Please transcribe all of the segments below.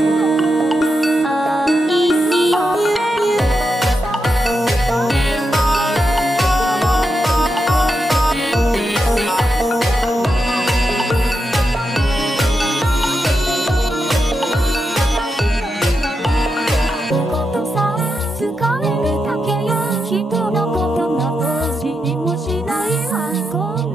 こ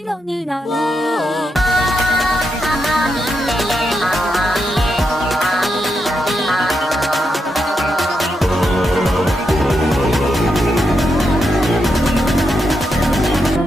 色になる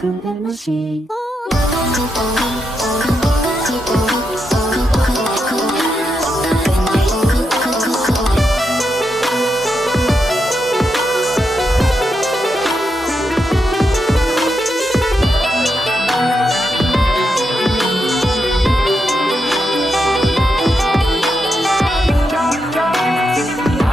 羨ましい。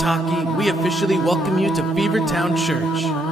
Taki, we officially welcome you to Beavertown Church.